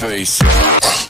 face.